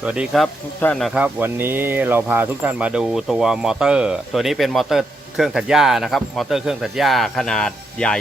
สวัสดีครับทุกท่านนะครับ วันนี้เราพาทุกท่านมาดูตัวมอเตอร์ ตัวนี้เป็นมอเตอร์เครื่องตัดหญ้านะครับ มอเตอร์เครื่องตัดหญ้าขนาดใหญ่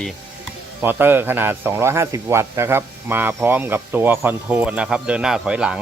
มอเตอร์ขนาด 250 วัตต์นะครับ มาพร้อมกับตัวคอนโทรลนะครับ เดินหน้าถอยหลัง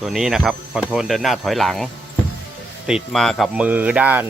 ตัวนี้นะครับคอนโทรลเดินหน้าถอยหลัง ติดมากับมือด้าน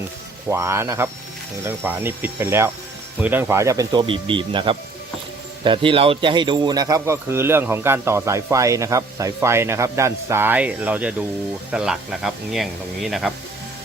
ขวานะครับ มือด้านขวานี่ปิดไปแล้ว มือด้านขวาจะเป็นตัวบีบๆนะครับ แต่ที่เราจะให้ดูนะครับก็คือเรื่องของการต่อสายไฟนะครับ สายไฟนะครับ ด้านซ้ายเราจะดูสลักนะครับเงี้ยงตรงนี้นะครับ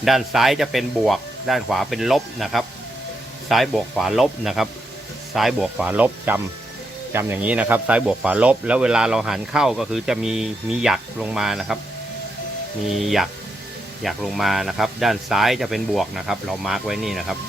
ด้านซ้ายจะเป็นบวก ด้านขวาเป็นลบนะครับ ซ้ายบวกขวาลบนะครับ ซ้ายบวกขวาลบจำจำอย่างนี้นะครับ ซ้ายบวกขวาลบ แล้วเวลาเราหันเข้าก็คือจะมีมีหยักลงมานะครับ มีหยักหยักลงมานะครับ ด้านซ้ายจะเป็นบวกนะครับ เรามาร์กไว้นี่นะครับ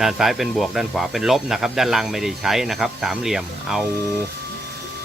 ด้านซ้ายเป็นบวกด้านขวาเป็นลบนะครับ ด้านล่างไม่ได้ใช้นะครับ สามเหลี่ยมเอา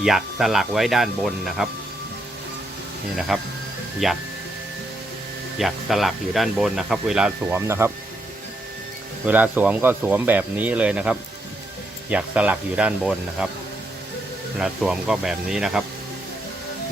หยักสลักไว้ด้านบนนะครับ นี่นะครับ หยักหยักสลักอยู่ด้านบนนะครับ เวลาสวมนะครับ เวลาสวมก็สวมแบบนี้เลยนะครับ หยักสลักอยู่ด้านบนนะครับเวลาสวมก็แบบนี้นะครับ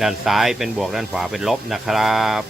ด้านซ้ายเป็นบวกด้านขวาเป็นลบนะครับ